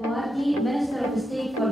Bawardi, Minister of State for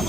Will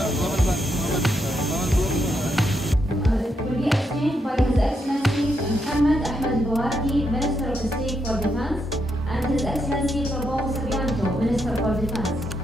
be exchanged by His Excellency Minister of State for Defense, and His Excellency Prabowo Subianto, Minister for Defense.